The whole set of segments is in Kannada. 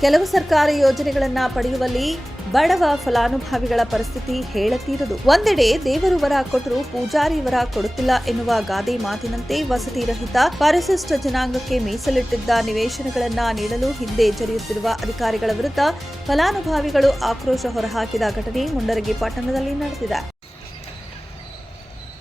ಕೆಲವು ಸರ್ಕಾರಿ ಯೋಜನೆಗಳನ್ನ ಪಡೆಯುವಲ್ಲಿ ಬಡವ ಫಲಾನುಭವಿಗಳ ಪರಿಸ್ಥಿತಿ ಹೇಳತೀರದು. ಒಂದೆಡೆ ದೇವರು ವರ ಕೊಟ್ಟರು ಪೂಜಾರಿ ವರ ಕೊಡುತ್ತಿಲ್ಲ ಎನ್ನುವ ಗಾದೆ ಮಾತಿನಂತೆ ವಸತಿ ರಹಿತ ಪರಿಶಿಷ್ಟ ಜನಾಂಗಕ್ಕೆ ಮೀಸಲಿಟ್ಟಿದ್ದ ನಿವೇಶನಗಳನ್ನ ನೀಡಲು ಹಿಂದೆ ಜರಿಯುತ್ತಿರುವ ಅಧಿಕಾರಿಗಳ ವಿರುದ್ಧ ಫಲಾನುಭವಿಗಳು ಆಕ್ರೋಶ ಹೊರಹಾಕಿದ ಘಟನೆ ಮುಂಡರಗಿ ಪಟ್ಟಣದಲ್ಲಿ ನಡೆದಿದೆ.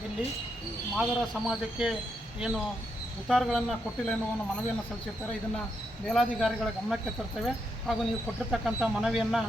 ಇಲ್ಲಿ ಮಾದರ ಸಮಾಜಕ್ಕೆ ಏನು ಉತ್ತಾರಗಳನ್ನು ಕೊಟ್ಟಿಲ್ಲ ಎನ್ನುವ ಮನವಿಯನ್ನು ಸಲ್ಲಿಸಿರ್ತಾರೆ. ಇದನ್ನು ಮೇಲಾಧಿಕಾರಿಗಳ ಗಮನಕ್ಕೆ ತರ್ತೇವೆ. ಹಾಗೂ ನೀವು ಕೊಟ್ಟಿರ್ತಕ್ಕಂಥ ಮನವಿಯನ್ನು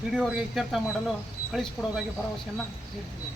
ಪಿ ಡಿ ಅವರಿಗೆ ಇತ್ಯರ್ಥ ಮಾಡಲು ಕಳಿಸಿಕೊಡೋದಾಗಿ ಭರವಸೆಯನ್ನು ನೀಡ್ತೀವಿ.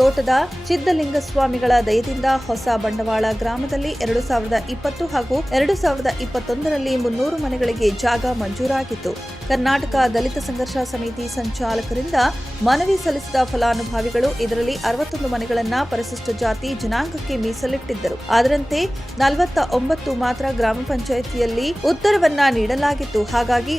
ತೋಟದ ಚಿದ್ದಲಿಂಗಸ್ವಾಮಿಗಳ ದಯದಿಂದ ಹೊಸ ಬಂಡವಾಳ ಗ್ರಾಮದಲ್ಲಿ ಎರಡು ಸಾವಿರದ ಇಪ್ಪತ್ತು ಹಾಗೂ ಎರಡು ಸಾವಿರದ ಇಪ್ಪತ್ತೊಂದರಲ್ಲಿ ಮುನ್ನೂರು ಮನೆಗಳಿಗೆ ಜಾಗ ಮಂಜೂರಾಗಿತ್ತು. ಕರ್ನಾಟಕ ದಲಿತ ಸಂಘರ್ಷ ಸಮಿತಿ ಸಂಚಾಲಕರಿಂದ ಮನವಿ ಸಲ್ಲಿಸಿದ ಫಲಾನುಭವಿಗಳು ಇದರಲ್ಲಿ ಅರವತ್ತೊಂದು ಮನೆಗಳನ್ನ ಪರಿಶಿಷ್ಟ ಜಾತಿ ಜನಾಂಗಕ್ಕೆ ಮೀಸಲಿಟ್ಟಿದ್ದರು. ಅದರಂತೆ ನಲವತ್ತ ಒಂಬತ್ತು ಮಾತ್ರ ಗ್ರಾಮ ಪಂಚಾಯಿತಿಯಲ್ಲಿ ಉತ್ತರವನ್ನ ನೀಡಲಾಗಿತ್ತು. ಹಾಗಾಗಿ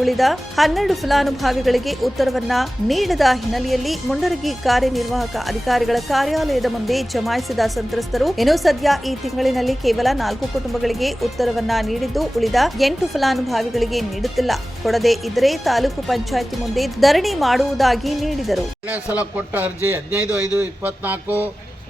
ಉಳಿದ ಹನ್ನೆರಡು ಫಲಾನುಭವಿಗಳಿಗೆ ಉತ್ತರವನ್ನ ನೀಡದ ಹಿನ್ನೆಲೆಯಲ್ಲಿ ಮುಂಡರಗಿ ಕಾರ್ಯನಿರ್ವಾಹಕ ಅಧಿಕಾರಿಗಳ ಕಾರ್ಯಾಲಯದ ಮುಂದೆ ಜಮಾಯಿಸಿದ ಸಂತ್ರಸ್ತರು ಇನ್ನು ಸದ್ಯ ಈ ತಿಂಗಳಿನಲ್ಲಿ ಕೇವಲ ನಾಲ್ಕು ಕುಟುಂಬಗಳಿಗೆ ಉತ್ತರವನ್ನ ನೀಡಿದ್ದು ಉಳಿದ ಎಂಟು ಫಲಾನುಭವಿಗಳಿಗೆ ನೀಡುತ್ತಿಲ್ಲ. ಕೊಡದೆ ಇದ್ರೆ ತಾಲೂಕು ಪಂಚಾಯಿತಿ ಮುಂದೆ ಧರಣಿ ಮಾಡುವುದಾಗಿ ನೀಡಿದರು. ಸಲ ಕೊಟ್ಟ ಅರ್ಜಿ ಹದಿನೈದು, ಐದು, ಇಪ್ಪತ್ನಾಲ್ಕು,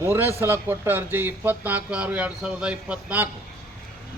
ಮೂರನೇ ಸಲ ಕೊಟ್ಟ ಅರ್ಜಿ ಇಪ್ಪತ್ನಾಲ್ಕು, ಆರು, ಎರಡು ಸಾವಿರದ ಇಪ್ಪತ್ನಾಲ್ಕು.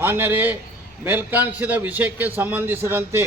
ಮಾನ್ಯರೇ ಮೇಲ್ಕಾಂಕ್ಷಿದ ವಿಷಯಕ್ಕೆ ಸಂಬಂಧಿಸಿದಂತೆ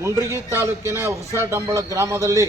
ಮುಂಡ್ರಿಗಿ ತಾಲೂಕಿನ ಹೊಸ ಡಂಬಳ ಗ್ರಾಮದಲ್ಲಿ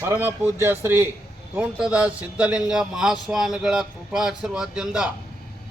ಪರಮ ಪೂಜ್ಯ ಶ್ರೀ ತೋಂಟದ ಸಿದ್ಧಲಿಂಗ ಮಹಾಸ್ವಾಮಿಗಳ ಕೃಪಾಶೀರ್ವಾದದಿಂದ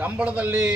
ಡಂಬಳದಲ್ಲಿ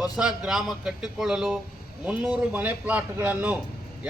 ಹೊಸ ಗ್ರಾಮ ಕಟ್ಟಿಕೊಳ್ಳಲು ಮುನ್ನೂರು ಮನೆ ಪ್ಲಾಟ್ಗಳನ್ನು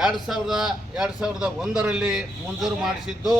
ಎರಡು ಸಾವಿರದ ಎರಡು ಸಾವಿರದ ಒಂದರಲ್ಲಿ ಮಂಜೂರು ಮಾಡಿಸಿದ್ದು,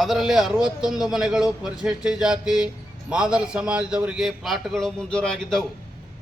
ಅದರಲ್ಲಿ ಅರವತ್ತೊಂದು ಮನೆಗಳು ಪರಿಶಿಷ್ಟ ಜಾತಿ, ಮಾದರ ಸಮಾಜದವರಿಗೆ ಪ್ಲಾಟ್ಗಳು ಮಂಜೂರಾಗಿದ್ದವು.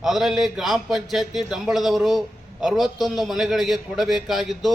ಅದರಲ್ಲಿ ಗ್ರಾಮ ಪಂಚಾಯತಿ ಡಂಬಳದವರು ಅರವತ್ತೊಂದು ಮನೆಗಳಿಗೆ ಕೊಡಬೇಕಾಗಿದ್ದು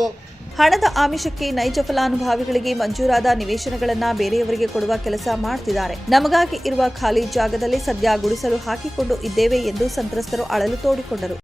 ಹಣದ ಆಮಿಷಕ್ಕೆ ನೈಜ ಫಲಾನುಭವಿಗಳಿಗೆ ಮಂಜೂರಾದ ನಿವೇಶನಗಳನ್ನ ಬೇರೆಯವರಿಗೆ ಕೊಡುವ ಕೆಲಸ ಮಾಡುತ್ತಿದ್ದಾರೆ ನಮಗಾಗಿ ಇರುವ ಖಾಲಿ ಜಾಗದಲ್ಲಿ ಸದ್ಯ ಗುಡಿಸಲು ಹಾಕಿಕೊಂಡು ಇದ್ದೇವೆ ಎಂದು ಸಂತ್ರಸ್ತರು ಅಳಲು ತೋಡಿಕೊಂಡರು.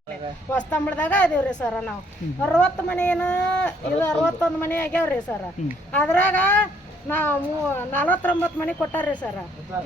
ಹೊಸ್ತಂಬಳದಾಗ ಅದೇವ್ರಿ ಸರ್ ನಾವು. ಅರವತ್ತು ಮನೆ ಏನು ಇದು ಅರವತ್ತೊಂದು. ಮನೆ ಆಗ್ಯಾವ್ರಿ ಸರ್. ಅದ್ರಾಗ ನಾವು ನಲವತ್ತೊಂಬತ್ತು ಮನೆ ಕೊಟ್ಟಾರ್ರಿ ಸರ.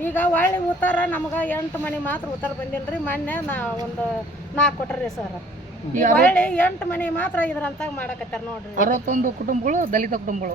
ಈಗ ಹೊಳ್ಳಿ ಉತ್ತರ ನಮ್ಗೆ ಎಂಟು ಮನೆ ಮಾತ್ರ ಉತ್ತರ ಬಂದಿಲ್ರಿ. ಮೊನ್ನೆ ನಾ ಒಂದು ನಾಲ್ಕು ಕೊಟ್ಟಾರ್ರಿ ಸರ್. ಒಳ್ಳೆ ಎಂಟು ಮನೆ ಮಾತ್ರ ಇದ್ರಂತ ಮಾಡಕತ್ತಾರ ನೋಡ್ರಿ. ಅರವತ್ತೊಂದು ಕುಟುಂಬಗಳು ದಲಿತ ಕುಟುಂಬಗಳು.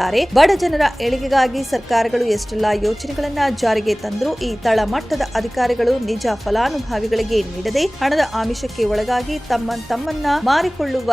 ತಾರೆ ಬಡ ಜನರ ಏಳಿಗೆಗಾಗಿ ಸರ್ಕಾರಗಳು ಎಷ್ಟೆಲ್ಲ ಯೋಜನೆಗಳನ್ನ ಜಾರಿಗೆ ತಂದ್ರು ಈ ತಳಮಟ್ಟದ ಅಧಿಕಾರಿಗಳು ನಿಜ ಫಲಾನುಭವಿಗಳಿಗೆ ನೀಡದೆ ಹಣದ ಆಮಿಷಕ್ಕೆ ಒಳಗಾಗಿ ತಮ್ಮ ತಮ್ಮನ್ನ ಮಾರಿಕೊಳ್ಳುವ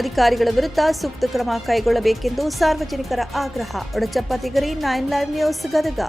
ಅಧಿಕಾರಿಗಳ ವಿರುದ್ಧ ಸೂಕ್ತ ಕ್ರಮ ಕೈಗೊಳ್ಳಬೇಕೆಂದು ಸಾರ್ವಜನಿಕರ ಆಗ್ರಹ. Odachappa Tigari nine live news Gadag.